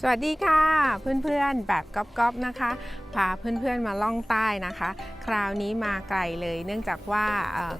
สวัสดีค่ะ เพื่อนๆแบบก๊อบๆนะคะพาเพื่อนๆมาล่องใต้นะคะ คราวนี้มาไกลเลย เนื่องจากว่า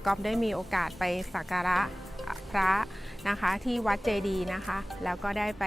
ก๊อบได้มีโอกาสไปสักการะพระนะคะที่วัดเจดีนะคะ แล้วก็ได้ไป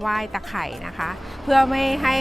ไหว้ตะไคร่นะคะ เพื่อไม่ให้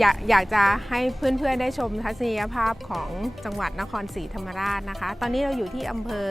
อยากอยากจะให้เพื่อนๆได้ชมทัศนียภาพของจังหวัดนครศรีธรรมราชนะคะ ตอนนี้เราอยู่ที่อำเภอ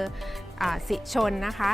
สิชนนะคะ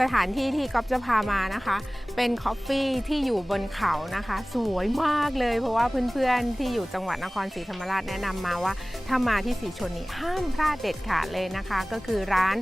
สถานที่ที่ก๊อฟจะพามานะคะ เป็นคอฟฟี่ที่อยู่บนเขานะคะ สวยมากเลยเพราะว่าเพื่อนๆที่อยู่จังหวัดนครศรีธรรมราชแนะนำมาว่า ถ้ามาที่สีชนนี่ห้ามพลาดเด็ดขาดเลยนะคะ ก็คือร้าน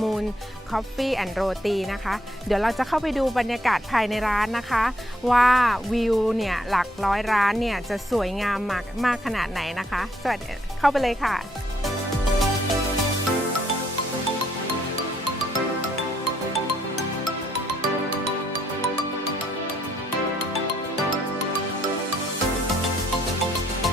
Moon Coffee and Roti นะคะ เดี๋ยวเราจะเข้าไปดูบรรยากาศภายในร้านนะคะ ว่าวิวเนี่ยหลักร้อยร้านเนี่ยจะสวยงามมากมากขนาดไหนนะคะ สวัสดีเข้าไปเลยค่ะ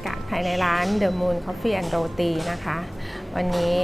ากาศภายในร้าน The Moon Coffee and Roti นะคะ วันนี้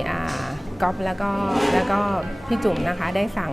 ก๊อฟแล้วก็แล้วก็พี่จุ๋มนะคะได้สั่ง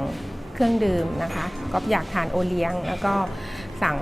เครื่องดื่มนะคะก๊อฟอยากทานโอเลี้ยง แล้วก็สั่ง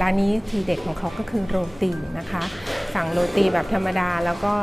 ร้านนี้ทีเด็ดของเขาก็คือโรตีนะคะ สั่งโรตีแบบธรรมดาแล้วก็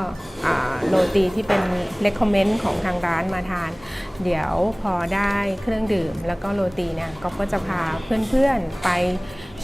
โรตีที่เป็น recommend ของทางร้านมาทาน เดี๋ยวพอได้เครื่องดื่ม แล้วก็โรตีเนี่ยก๊อฟก็จะพาเพื่อนๆไป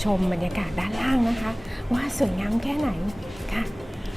ชมบรรยากาศด้านล่างนะคะ ว่าสวยงามแค่ไหนค่ะ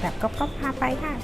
แบบก็พาไปค่ะ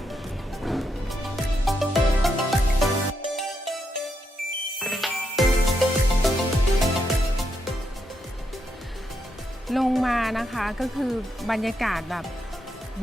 ลงมานะคะก็คือบรรยากาศแบบ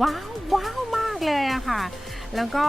ว้าวว้าวมากเลยอะค่ะ แล้วก็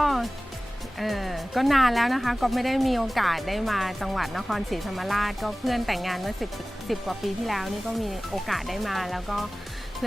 เออก็นานแล้วนะคะ ก็ไม่ได้มีโอกาสได้มาจังหวัดนครศรีธรรมราช ก็เพื่อนแต่งงานเมื่อ 10 10 กว่าปีที่แล้วนี่ก็มีโอกาสได้มาแล้วก็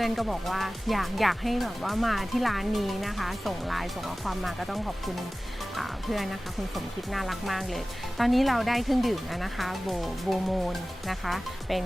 พื่อนก็บอกว่าอยากอยากให้แบบว่ามาที่ร้านนี้นะคะ ส่งไลน์ส่งข้อความมาก็ต้องขอบคุณเพื่อนนะคะคุณสมคิดน่ารักมากเลย ตอนนี้เราได้เครื่องดื่มแล้วนะคะโบโบมูนนะคะ เป็น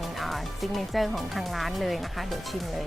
ซิกเนเจอร์ของทางร้านเลยนะคะ เดี๋ยวชิมเลย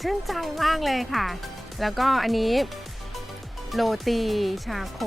ชื่นใจมากเลยค่ะ แล้วก็อันนี้โรตีชาโค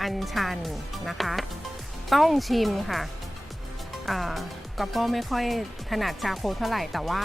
อันชันนะคะ ต้องชิมค่ะ ก็ก็ไม่ค่อยถนัดชาโคเท่าไหร่แต่ว่า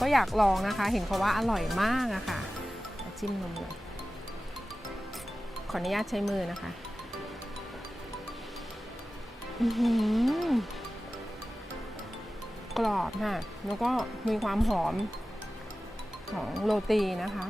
ก็อยากลองนะคะ เห็นเขาว่าอร่อยมากอะค่ะจิ้มนมเลยขออนุญาตใช้มือนะคะอื้อหือกรอบค่ะ แล้วก็มีความหอมของโรตีนะคะ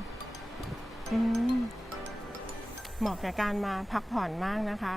เหมาะแก่การมาพักผ่อนมากนะคะ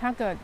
ถ้าเกิด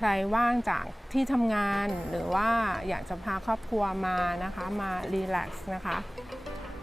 ใครว่างจากที่ทำงาน หรือว่าอยากจะพาครอบครัวมานะคะ มารีแลกซ์นะคะ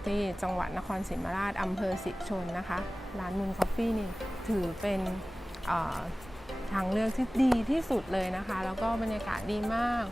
ที่จังหวัดนครศรีธรรมราชอำเภอสิชนนะคะ ร้านมูนคอฟฟี่นี่ถือเป็นทางเลือกที่ดีที่สุดเลยนะคะ แล้วก็บรรยากาศดีมาก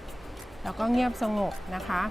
แล้วก็เงียบสงบนะคะ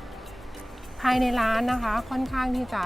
ภายในร้านนะคะค่อนข้างที่จะ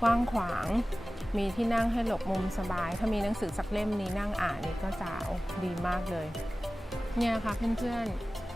กว้างขวางมีที่นั่งให้หลบมุมสบาย ถ้ามีหนังสือสักเล่มนี้นั่งอ่านนี่ก็จะดีมากเลย เนี่ยค่ะเพื่อน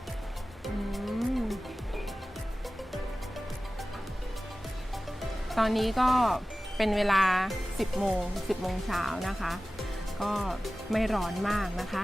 ๆอืมตอนนี้ก็เป็นเวลา 10 โมง 10 โมงเช้านะคะ ก็ไม่ร้อนมากนะคะ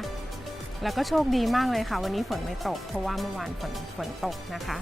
แล้วก็โชคดีมากเลยค่ะ วันนี้ฝนไม่ตก เพราะว่าเมื่อวานฝนฝนตกนะคะ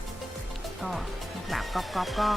ก็แบบก๊อบก็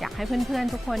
อยากให้เพื่อนๆทุกคน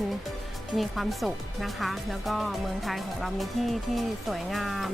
มีความสุขนะคะ แล้วก็เมืองไทยของเรามีที่ที่สวยงาม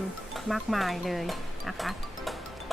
มากมายเลยนะคะ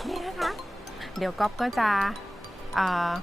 นี่นะคะ เดี๋ยวก๊อฟก็จะอ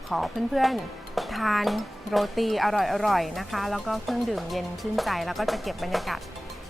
ขอเพื่อนๆ ทานโรตีอร่อยๆนะคะ แล้วก็เครื่องดื่มเย็นชื่นใจ แล้วก็จะเก็บบรรยากาศ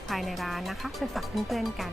ภายในร้านนะคะไปฝากเพื่อนๆกัน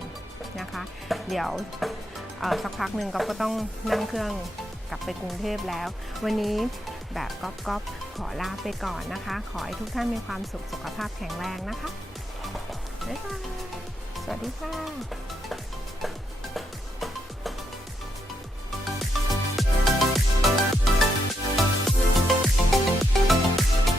นะคะ เดี๋ยวสักพักหนึ่งก๊อฟก็ต้องนั่งเครื่องกลับไปกรุงเทพแล้ว วันนี้แบบก๊อฟก๊อฟขอลาไปก่อนนะคะ ขอให้ทุกท่านมีความสุขสุขภาพแข็งแรงนะคะบ๊ายบายสวัสดีค่ะ